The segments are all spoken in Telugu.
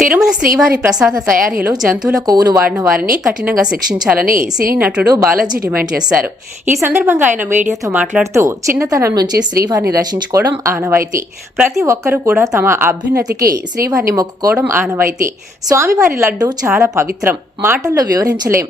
తిరుమల శ్రీవారి ప్రసాద తయారీలో జంతువుల కొవ్వును వాడిన వారిని కఠినంగా శిక్షించాలని సినీ నటుడు బాలాజీ డిమాండ్ చేశారు. ఈ సందర్భంగా ఆయన మీడియాతో మాట్లాడుతూ చిన్నతనం నుంచి శ్రీవారిని దర్శించుకోవడం ఆనవాయితీ. ప్రతి ఒక్కరూ కూడా తమ అభ్యున్నతికి శ్రీవారిని మొక్కుకోవడం ఆనవాయితీ. స్వామివారి లడ్డు చాలా పవిత్రం. మాటల్లో వివరించలేం.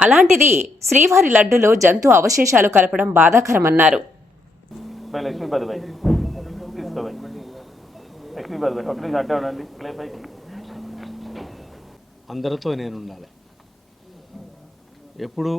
అలాంటిది శ్రీవారి లడ్డులో జంతు అవశేషాలు కలపడం బాధాకరమన్నారు. లక్ష్మీపతి ఒకటి ఉండండి. అందరితో నేను ఉండాలి ఎప్పుడు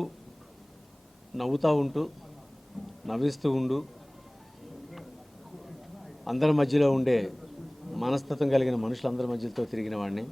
నవ్వుతూ ఉంటూ నవ్విస్తూ ఉండు అందరి మధ్యలో ఉండే మనస్తత్వం కలిగిన మనుషులందరి మధ్యతో తిరిగిన వాడిని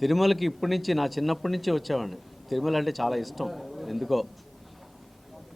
తిరుమలకి ఇప్పటి నుంచి నా చిన్నప్పటి నుంచి వచ్చేవాడిని తిరుమల అంటే చాలా ఇష్టం. ఎందుకో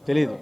తెలీదు.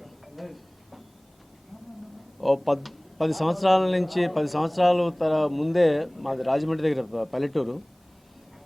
ఓ పద్ పది సంవత్సరాల నుంచి పది సంవత్సరాలు తర ముందే మాది రాజమండ్రి దగ్గర పల్లెటూరు.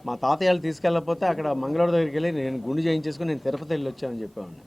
మా తాతయ్యలు తీసుకెళ్ళకపోతే అక్కడ మంగళవారం దగ్గరికి వెళ్ళి నేను గుండు చేయించేసుకుని నేను తిరుపతి వెళ్ళి వచ్చానని చెప్పేవాడిని.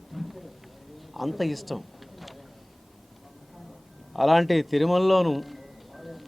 అంత ఇష్టం. అలాంటి తిరుమలలోను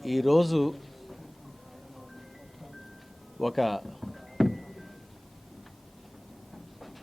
ఈరోజు ఒక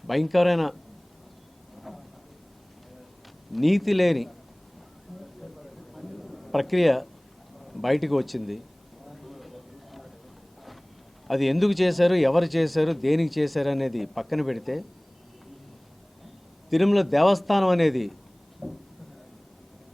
భయంకరమైన నీతి లేని ప్రక్రియ బయటికి వచ్చింది. అది ఎందుకు చేశారు ఎవరు చేశారు దేనికి చేశారు అనేది పక్కన పెడితే తిరుమల దేవస్థానం అనేది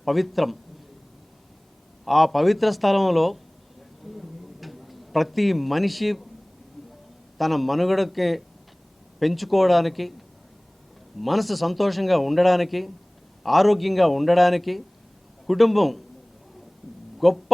పవిత్రం. ఆ పవిత్ర స్థలంలో ప్రతి మనిషి తన మనుగడకి పెంచుకోవడానికి మనసు సంతోషంగా ఉండడానికి ఆరోగ్యంగా ఉండడానికి కుటుంబం గొప్ప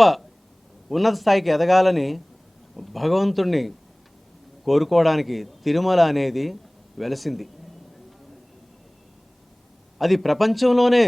ఉన్నత స్థాయికి ఎదగాలని భగవంతుణ్ణి కోరుకోవడానికి తిరుమల అనేది వెలసింది. అది ప్రపంచంలోనే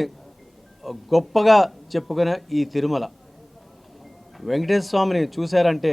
గొప్పగా చెప్పుకునే ఈ తిరుమల. వెంకటేశ్వర స్వామిని చూశారంటే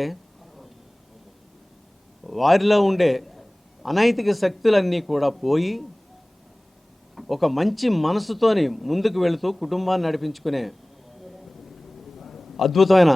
వారిలో ఉండే అనైతిక శక్తులన్నీ కూడా పోయి ఒక మంచి మనసుతోని ముందుకు వెళుతూ కుటుంబాన్ని నడిపించుకునే అద్భుతమైన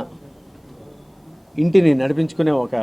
ఇంటిని నడిపించుకునే ఒక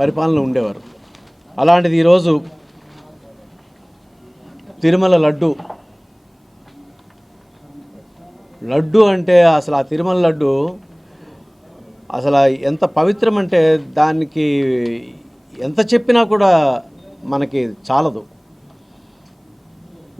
పరిపాలన ఉండేవారు. అలాంటిది ఈరోజు తిరుమల లడ్డు. లడ్డు అంటే అసలు ఆ తిరుమల లడ్డు అసలు ఎంత పవిత్రం అంటే దానికి ఎంత చెప్పినా కూడా మనకి చాలదు.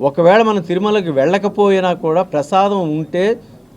ఒకవేళ మనం తిరుమలకి వెళ్ళకపోయినా కూడా ప్రసాదం ఉంటే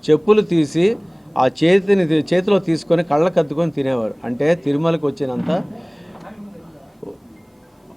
చెప్పులు తీసి ఆ చేతిని చేతిలో తీసుకొని కళ్ళకు అద్దుకొని తినేవారు. అంటే తిరుమలకు వచ్చినంత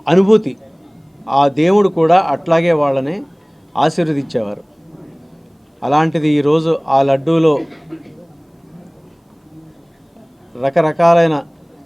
అనుభూతి. ఆ దేవుడు కూడా అట్లాగే వాళ్ళని ఆశీర్వదించేవారు. అలాంటిది ఈరోజు ఆ లడ్డూలో రకరకాలైన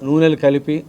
నూనెలు కలిపి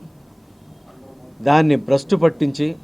దాన్ని భ్రష్టు పట్టించి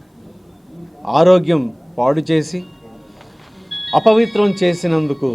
ఆరోగ్యం పాడు చేసి అపవిత్రం చేసినందుకు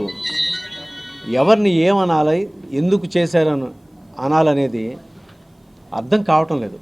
ఎవరిని ఏమనాలి ఎందుకు చేశారని అనాలనేది అర్థం కావటం లేదు.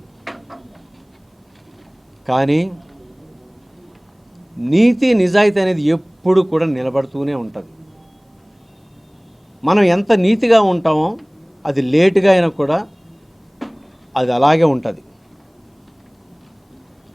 కానీ నీతి నిజాయితీ అనేది ఎప్పుడు కూడా నిలబడుతూనే ఉంటుంది. మనం ఎంత నీతిగా ఉంటామో అది లేటుగా అయినా కూడా అది అలాగే ఉంటుంది.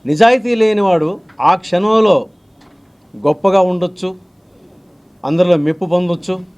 నిజాయితీ లేనివాడు ఆ క్షణంలో గొప్పగా ఉండొచ్చు అందరిలో మెప్పు పొందొచ్చు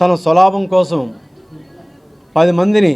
తన స్వలాభం కోసం పది మందిని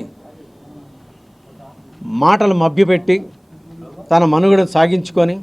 మాటలు మభ్యపెట్టి తన మనుగడను సాగించుకొని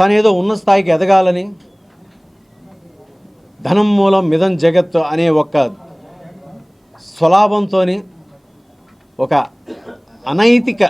తనేదో ఉన్న స్థాయికి ఎదగాలని ధనం మూలం మిదం జగత్ అనే ఒక స్వలాభంతో ఒక అనైతిక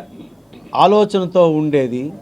ఆలోచనతో ఉండేది.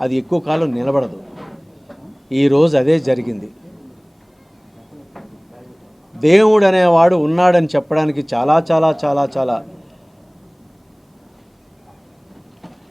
అది ఎక్కువ కాలం నిలబడదు. ఈరోజు అదే జరిగింది. దేవుడు అనేవాడు ఉన్నాడని చెప్పడానికి చాలా చాలా చాలా చాలా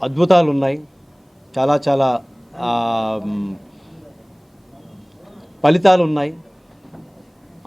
అద్భుతాలు ఉన్నాయి చాలా చాలా ఫలితాలు ఉన్నాయి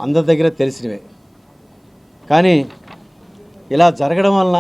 అందరి దగ్గర తెలిసినవే. కానీ ఇలా జరగడం వలన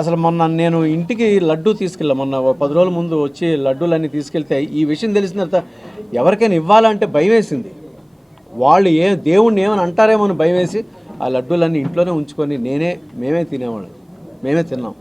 అసలు మొన్న నేను ఇంటికి లడ్డు తీసుకెళ్ళా. మొన్న పది రోజుల ముందు వచ్చి లడ్డూలన్నీ తీసుకెళ్తే ఈ విషయం తెలిసిన తర్వాత ఎవరికైనా ఇవ్వాలంటే భయం వేసింది వాళ్ళు ఏ దేవుణ్ణి ఏమని అంటారేమో అని భయం వేసి ఆ లడ్డూలన్నీ ఇంట్లోనే ఉంచుకొని నేనే మేమే తినేవాళ్ళం. మేమే తిన్నాం.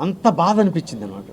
అంత బాధ అనిపించింది అనమాట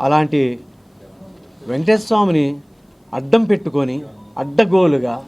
అలాంటి వెంకటేశ్వర స్వామిని అడ్డం పెట్టుకొని అడ్డగోలుగా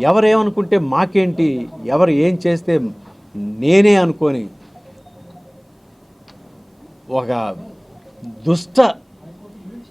ఎవరేమనుకుంటే మాకేంటి ఎవరు ఏం చేస్తే నేనే అనుకొని ఒక దుష్ట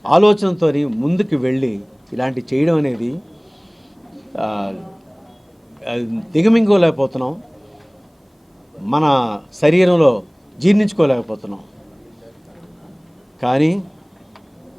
ఆలోచనతో ముందుకు వెళ్ళి ఇలాంటి చేయడం అనేది ఆ, దిగమింగోలేకపోతున్నాం మన శరీరంలో జీర్ణించుకోలేకపోతున్నాం. కానీ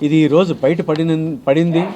ఇది ఈరోజు బయట పడిన పడింది.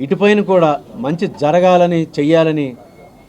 ఇటుపైన కూడా మంచి జరగాలని చెయ్యాలని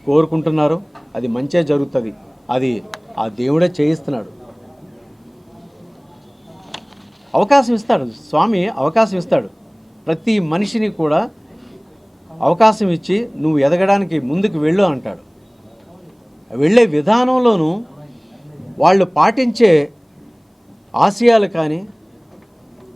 కోరుకుంటున్నారు. అది మంచే జరుగుతుంది. అది ఆ దేవుడే చేయిస్తున్నాడు. అవకాశం ఇస్తాడు. స్వామి అవకాశం ఇస్తాడు. ప్రతి మనిషిని కూడా అవకాశం ఇచ్చి నువ్వు ఎదగడానికి ముందుకు వెళ్ళు అంటాడు. వెళ్ళే విధానంలోనూ వాళ్ళు పాటించే ఆశయాలు కానీ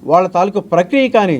వాళ్ళ తాలూకు ప్రక్రియ కానీ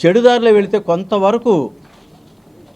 చెడుదారిలో వెళితే కొంతవరకు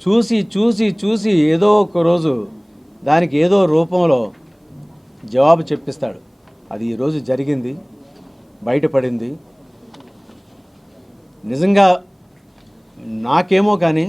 చూసి చూసి చూసి ఏదో ఒక రోజు దానికి ఏదో రూపంలో జవాబు చెప్పిస్తాడు. అది ఈరోజు జరిగింది. బయటపడింది. నిజంగా నాకేమో కానీ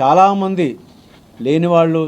చాలామంది లేని వాళ్ళు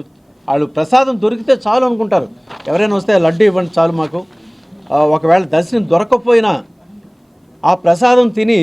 వాళ్ళు ప్రసాదం దొరికితే చాలు అనుకుంటారు. ఎవరైనా వస్తే లడ్డు ఇవ్వండి చాలు మాకు. ఒకవేళ దర్శనం దొరకకపోయినా ఆ ప్రసాదం తిని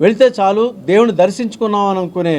వెళితే చాలు దేవుని దర్శించుకున్నాం అని అనుకునే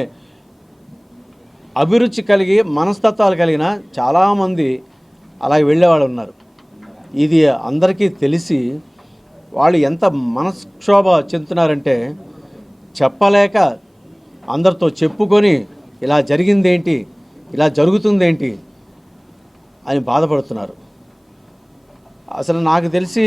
అభిరుచి కలిగి మనస్తత్వాలు కలిగిన చాలామంది అలాగే వెళ్ళేవాళ్ళు ఉన్నారు. ఇది అందరికీ తెలిసి వాళ్ళు ఎంత మనక్షోభ చెందుతున్నారంటే చెప్పలేక అందరితో చెప్పుకొని ఇలా జరిగిందేంటి ఇలా జరుగుతుందేంటి అని బాధపడుతున్నారు. అసలు నాకు తెలిసి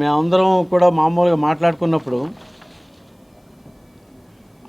మేమందరం కూడా మామూలుగా మాట్లాడుకున్నప్పుడు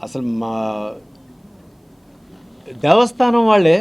అసలు మా దేవస్థానం వాళ్ళే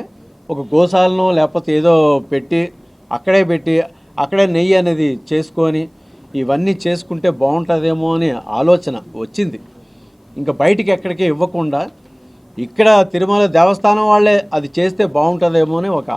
ఒక గోశాలను లేకపోతే ఏదో పెట్టి అక్కడే పెట్టి అక్కడే నెయ్యి అనేది చేసుకొని ఇవన్నీ చేసుకుంటే బాగుంటుందేమో అనే ఆలోచన వచ్చింది. ఇంకా బయటికి ఎక్కడికి ఇవ్వకుండా ఇక్కడ తిరుమల దేవస్థానం వాళ్ళే అది చేస్తే బాగుంటుందేమో అని ఒక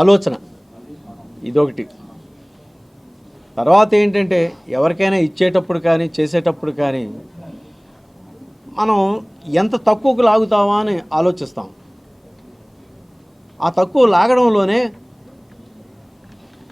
ఆలోచన. ఇదొకటి. తర్వాత ఏంటంటే ఎవరికైనా ఇచ్చేటప్పుడు కానీ చేసేటప్పుడు కానీ మనం ఎంత తక్కువకు లాగుతామా అని ఆలోచిస్తాం. ఆ తక్కువ లాగడంలోనే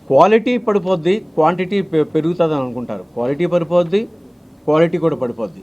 క్వాలిటీ పడిపోద్ది క్వాంటిటీ పె- పెరుగుతుంది అని అనుకుంటారు. క్వాలిటీ పడిపోద్ది క్వాలిటీ కూడా పడిపోద్ది.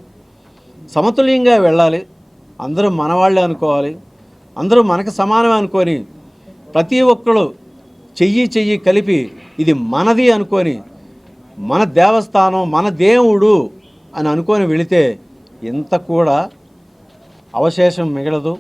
సమతుల్యంగా వెళ్ళాలి. అందరూ మనవాళ్ళే అనుకోవాలి. అందరూ మనకు సమానమే అనుకొని ప్రతి ఒక్కరు చెయ్యి చెయ్యి కలిపి ఇది మనది అనుకొని మన దేవస్థానం మన దేవుడు అని అనుకొని వెళితే ఇంత కూడా అవశేషం మిగలదు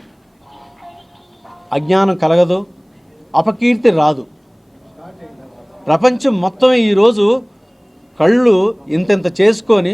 అజ్ఞానం కలగదు అపకీర్తి రాదు. ప్రపంచం మొత్తం ఈరోజు కళ్ళు ఇంతెంత చేసుకొని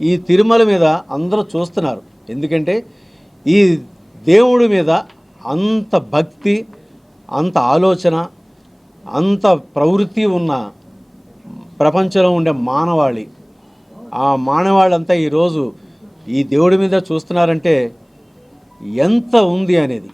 ఈ తిరుమల మీద అందరూ చూస్తున్నారు. ఎందుకంటే ఈ దేవుడి మీద అంత భక్తి అంత ఆలోచన అంత ప్రవృత్తి ఉన్న ప్రపంచంలో ఉండే మానవాళి. ఆ మానవాళ్ళంతా ఈరోజు ఈ దేవుడి మీద చూస్తున్నారంటే ఎంత ఉంది అనేది.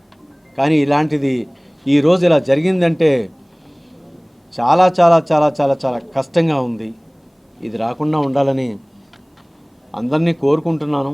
కానీ ఇలాంటిది ఈరోజు ఇలా జరిగిందంటే చాలా చాలా చాలా చాలా చాలా కష్టంగా ఉంది. ఇది రాకుండా ఉండాలని అందరినీ కోరుకుంటున్నాను.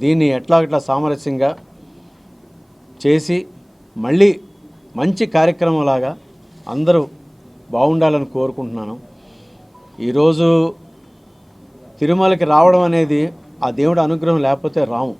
దీన్ని ఎట్లా ఎట్లా సామరస్యంగా చేసి మళ్ళీ మంచి కార్యక్రమంలాగా అందరూ బాగుండాలని కోరుకుంటున్నాను. ఈరోజు తిరుమలకి రావడం అనేది ఆ దేవుడి అనుగ్రహం లేకపోతే రాము.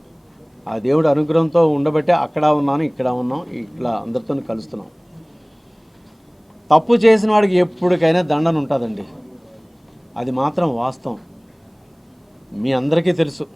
ఆ దేవుడి అనుగ్రహంతో ఉండబట్టే అక్కడ ఉన్నాను ఇక్కడ ఉన్నాం ఇట్లా అందరితో కలుస్తున్నాం. తప్పు చేసిన వాడికి ఎప్పటికైనా దండన ఉంటుందండి. అది మాత్రం వాస్తవం. మీ అందరికీ తెలుసు.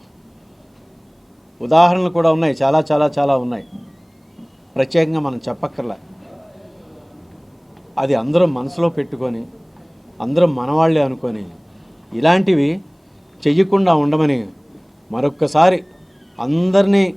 ఉదాహరణలు కూడా ఉన్నాయి. చాలా చాలా చాలా ఉన్నాయి. ప్రత్యేకంగా మనం చెప్పక్కర్లే. అది అందరూ మనసులో పెట్టుకొని అందరూ మనవాళ్ళే అనుకొని ఇలాంటివి చెయ్యకుండా ఉండమని మరొక్కసారి అందరినీ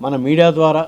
మన మీడియా ద్వారా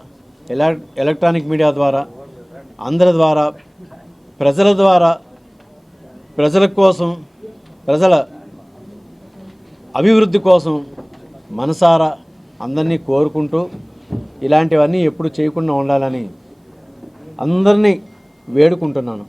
ఎలా ఎలక్ట్రానిక్ మీడియా ద్వారా అందరి ద్వారా ప్రజల ద్వారా ప్రజల కోసం ప్రజల అభివృద్ధి కోసం మనసారా అందరినీ కోరుకుంటూ ఇలాంటివన్నీ ఎప్పుడు చేయకుండా ఉండాలని అందరినీ వేడుకుంటున్నాను.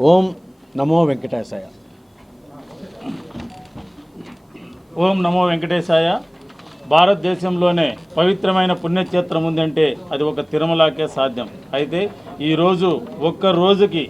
ఓం నమో వెంకటేశాయ. ఓం నమో వెంకటేశాయ. భారతదేశంలోనే పవిత్రమైన పుణ్యక్షేత్రం ఉందంటే అది ఒక తిరుమలకే సాధ్యం. అయితే ఈరోజు ఒక్క రోజుకి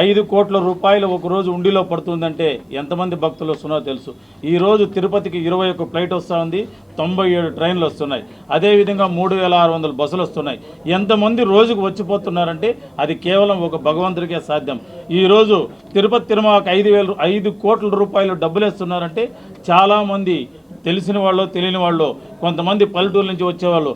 ఐదు కోట్ల రూపాయలు ఒక రోజు ఉండిలో పడుతుందంటే ఎంతమంది భక్తులు వస్తున్నారో తెలుసు. ఈరోజు తిరుపతికి ఇరవై ఒక్క ఫ్లైట్ వస్తూ ఉంది తొంభై ఏడు ట్రైన్లు వస్తున్నాయి. అదేవిధంగా మూడు వేల ఆరు వందల బస్సులు వస్తున్నాయి. ఎంతమంది రోజుకు వచ్చిపోతున్నారంటే అది కేవలం ఒక భగవంతుడికే సాధ్యం. ఈరోజు తిరుపతి తిరుమలకి ఐదు వేలు ఐదు కోట్ల రూపాయలు డబ్బులు వేస్తున్నారంటే చాలామంది తెలిసిన వాళ్ళు తెలియని వాళ్ళు కొంతమంది పల్లెటూరు నుంచి వచ్చేవాళ్ళు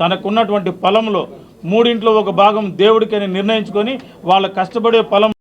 తనకున్నటువంటి పొలంలో మూడింట్లో ఒక భాగం దేవుడికని నిర్ణయించుకొని వాళ్ళ కష్టపడే పొలం